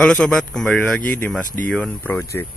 Halo sobat, kembali lagi di Mas Dion Project.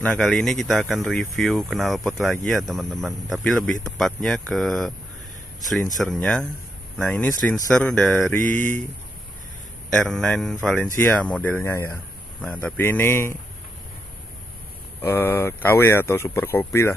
Nah kali ini kita akan review knalpot lagi ya teman-teman, tapi lebih tepatnya ke slincernya. Nah ini slincer dari R9 Valencia modelnya ya. Nah tapi ini uh, KW atau super kopi lah,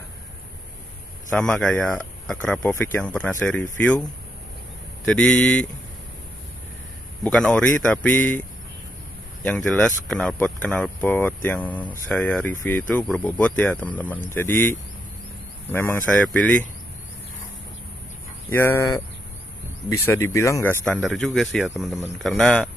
sama kayak Akrapovic yang pernah saya review. Jadi bukan ori tapi yang jelas knalpot knalpot yang saya review itu berbobot ya teman-teman. Jadi memang saya pilih ya bisa dibilang nggak standar juga sih ya teman-teman. Karena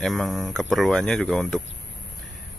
emang keperluannya juga untuk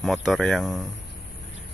motor yang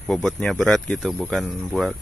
bobotnya berat gitu bukan buat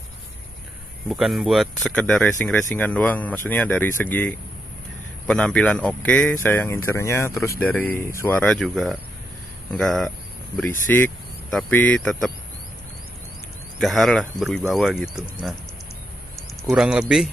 bukan buat sekedar racing-racingan doang. Maksudnya dari segi penampilan oke okay, saya ngincernya. Terus dari suara juga nggak berisik tapi tetap gahar lah berwibawa gitu. Nah kurang lebih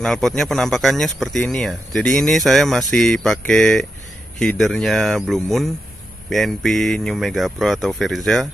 knalpotnya penampakannya seperti ini ya. Jadi ini saya masih pakai headernya Blue Moon BNP New Mega Pro atau Verza.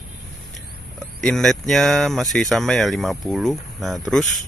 Inletnya masih sama ya 50 nah terus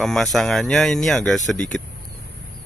pemasangannya ini agak sedikit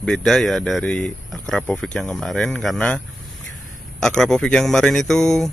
beda ya dari Akrapovic yang kemarin karena Akrapovic yang kemarin itu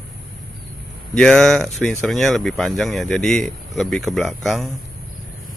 dia slincernya lebih panjang ya jadi lebih ke belakang.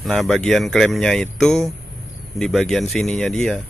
Nah bagian klemnya itu di bagian sininya dia.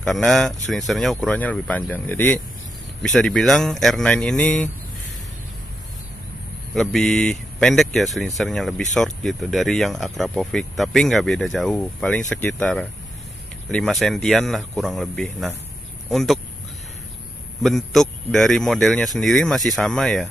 Karena slincernya ukurannya lebih panjang. Jadi bisa dibilang R9 ini lebih pendek ya slincernya lebih short gitu dari yang Akrapovic tapi nggak beda jauh paling sekitar 5 sentian lah kurang lebih. Nah untuk bentuk dari modelnya sendiri masih sama ya.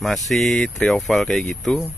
Masih trioval kayak gitu.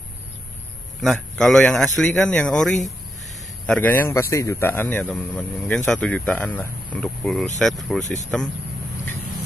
Nah kalau yang asli kan yang ori harganya yang pasti jutaan ya teman-teman. Mungkin satu jutaan lah untuk full set full system.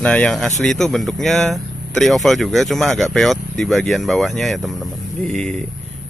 Nah yang asli itu bentuknya trioval juga cuma agak peot di bagian bawahnya ya teman-teman. Di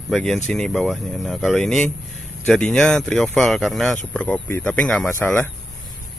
bagian sini bawahnya. Nah kalau ini jadinya trioval karena super kopi tapi nggak masalah.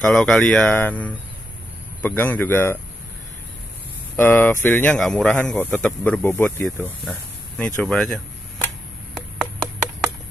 Kalau kalian pegang juga uh, feelnya nggak murahan kok tetap berbobot gitu. Nah ini coba aja.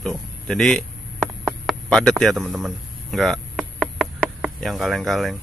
Tuh jadi padat ya teman-teman. Nggak yang kaleng-kaleng.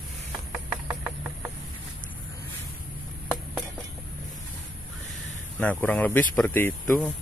Nah kurang lebih seperti itu.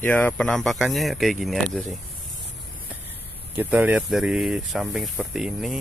Ya penampakannya ya kayak gini aja sih. Kita lihat dari samping seperti ini.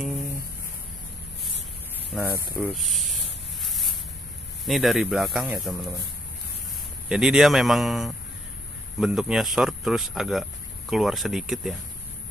Nah terus ini dari belakang ya teman-teman. Jadi dia memang bentuknya short terus agak keluar sedikit ya.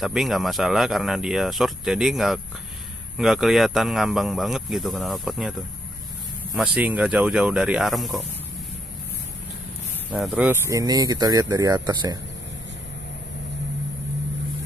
Tapi nggak masalah karena dia short jadi nggak nggak kelihatan ngambang banget gitu knalpotnya tuh. Masih nggak jauh-jauh dari arm kok. Nah terus ini kita lihat dari atas ya.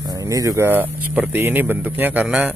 Nah ini juga seperti ini bentuknya karena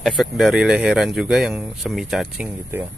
efek dari leheran juga yang semi cacing gitu ya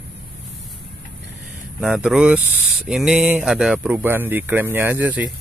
Nah terus ini ada perubahan di klemnya aja sih.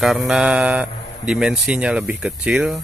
Karena dimensinya lebih kecil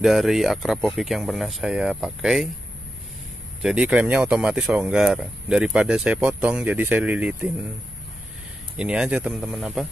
Dari Akrapovic yang pernah saya pakai. Jadi klemnya otomatis longgar. Daripada saya potong jadi saya lilitin. Ini aja teman-teman apa?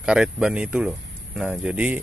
Karet ban itu loh. Nah jadi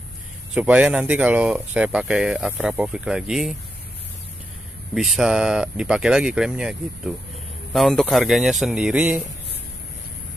supaya nanti kalau saya pakai Akrapovic lagi Bisa dipakai lagi klemnya gitu Nah untuk harganya sendiri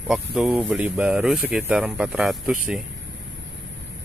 Waktu beli baru sekitar 400 sih.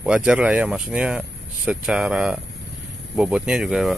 Wajar lah ya maksudnya secara bobotnya juga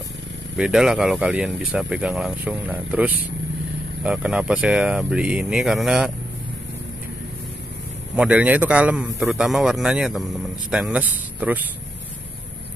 beda lah kalau kalian bisa pegang langsung. Nah terus eh, kenapa saya beli ini? Karena modelnya itu kalem terutama warnanya teman-teman. Stainless terus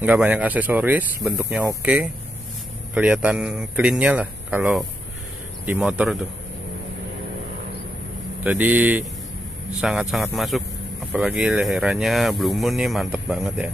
nggak banyak aksesoris bentuknya oke. Kelihatan cleannya lah kalau di motor tuh jadi sangat-sangat masuk apalagi leherannya Blue Moon nih mantep banget ya.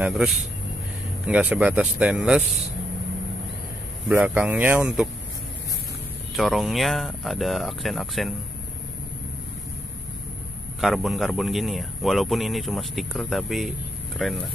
Nah terus nggak sebatas stainless belakangnya untuk corongnya ada aksen-aksen karbon-karbon gini ya. Walaupun ini cuma stiker tapi keren lah.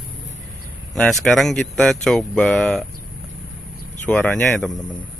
Nah sekarang kita coba suaranya ya teman-teman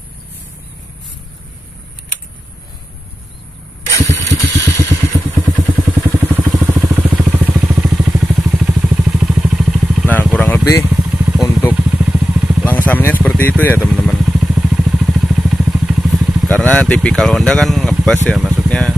kurang lebih untuk langsamnya seperti itu ya teman-teman. Karena tipikal Honda kan ngebas ya maksudnya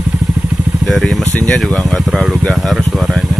dari mesinnya juga nggak terlalu gahar suaranya.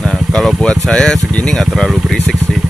Nah kalau buat saya segini nggak terlalu berisik sih.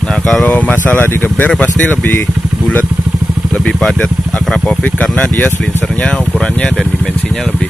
Nah kalau masalah digeber pasti lebih bulat lebih padat Akrapovic karena dia silinsernya ukurannya dan dimensinya lebih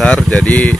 besar jadi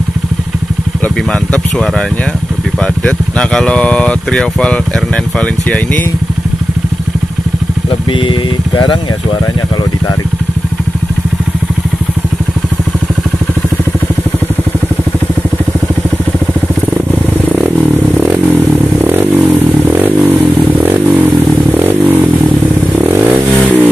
lebih mantap suaranya lebih padat. Nah kalau Trioval R9 Valencia ini lebih garang ya suaranya kalau ditarik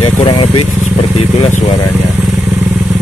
ya kurang lebih seperti itulah suaranya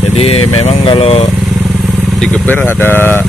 jadi memang kalau digeber ada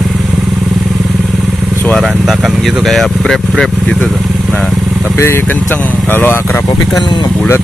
suara hentakan gitu kayak brep brep gitu tuh. Nah tapi kenceng. Kalau akrapopi kan ngebulat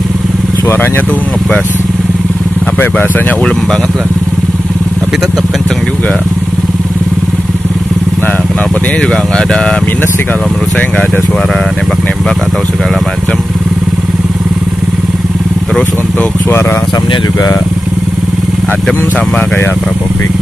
suaranya tuh ngebas. Apa ya bahasanya ulem banget lah. Tapi tetap kenceng juga. Nah knalpot ini juga nggak ada minus sih kalau menurut saya nggak ada suara nembak-nembak atau segala macam terus untuk suara langsamnya juga adem sama kayak Krapovic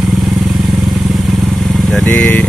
jadi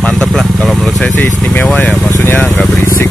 mantep lah. Kalau menurut saya sih istimewa ya. Maksudnya nggak berisik.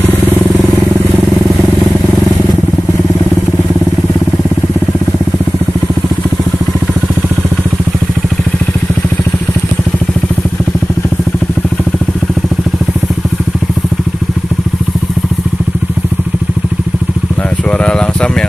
Nah suara langsam udah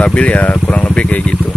stabil ya kurang lebih kayak gitu.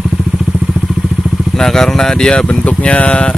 Nah karena dia bentuknya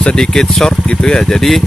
sedikit short gitu ya jadi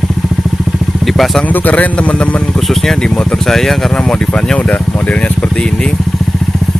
dipasang tuh keren teman-teman khususnya di motor saya karena modifannya udah modelnya seperti ini.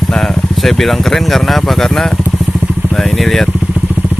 Nah saya bilang keren karena apa? Karena nah ini lihat.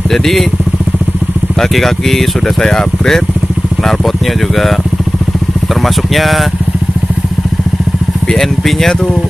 Jadi kaki-kaki sudah saya upgrade knalpotnya juga termasuknya PNP nya tuh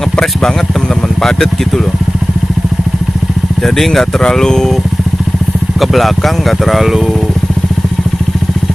ngepres banget teman-teman padet gitu loh. Jadi nggak terlalu ke belakang nggak terlalu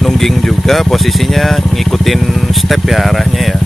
nungging juga posisinya ngikutin step ya arahnya ya.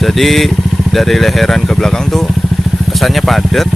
Jadi dari leheran ke belakang tuh kesannya padat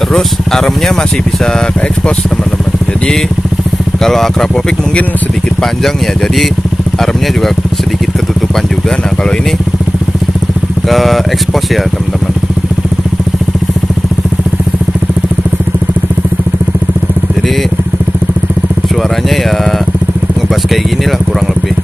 terus armnya masih bisa ke expose teman-teman. Jadi kalau Akrapovic mungkin sedikit panjang ya jadi armnya juga sedikit ketutupan juga. Nah kalau ini ke expose ya teman-teman jadi suaranya ya ngebas kayak gini lah kurang lebih.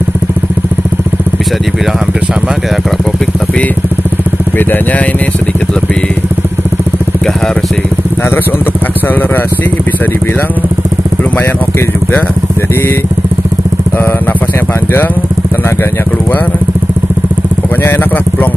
Bisa dibilang hampir sama kayak Krapovic tapi bedanya ini sedikit lebih gahar sih. Nah terus untuk akselerasi bisa dibilang lumayan oke okay juga. Jadi e, nafasnya panjang tenaganya keluar. Pokoknya enak lah plong.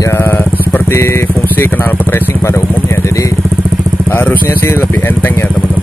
Ya seperti fungsi knalpot racing pada umumnya. Jadi harusnya sih lebih enteng ya teman-teman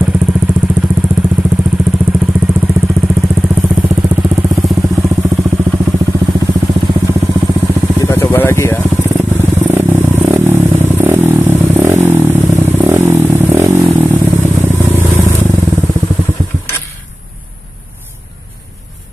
kita coba lagi ya.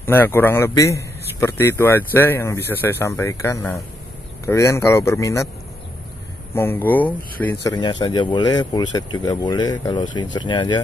Nah kurang lebih seperti itu aja yang bisa saya sampaikan. Nah kalian kalau berminat monggo slincernya saja boleh full set juga boleh. Kalau slincernya aja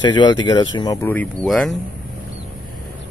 saya jual 350 ribuan.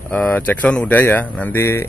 Uh, cek sound udah ya nanti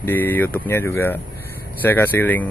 di YouTube-nya juga saya kasih link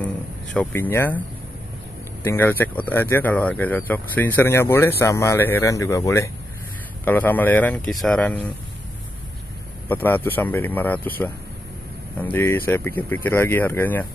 Shopee-nya. Tinggal check out aja kalau harga cocok. Slincernya boleh sama leheran juga boleh. Kalau sama leheran kisaran 400 sampai 500 lah. Nanti saya pikir-pikir lagi harganya.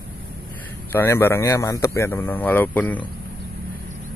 Soalnya barangnya mantep ya teman-teman. Walaupun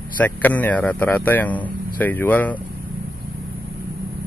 second ya rata-rata yang saya jual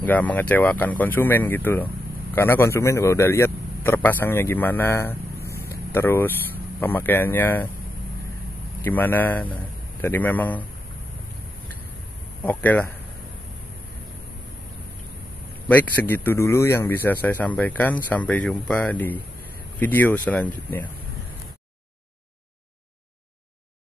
nggak mengecewakan konsumen gitu loh. Karena konsumen juga udah lihat terpasangnya gimana terus pemakaiannya gimana. Nah jadi memang oke okay lah. Baik segitu dulu yang bisa saya sampaikan. Sampai jumpa di video selanjutnya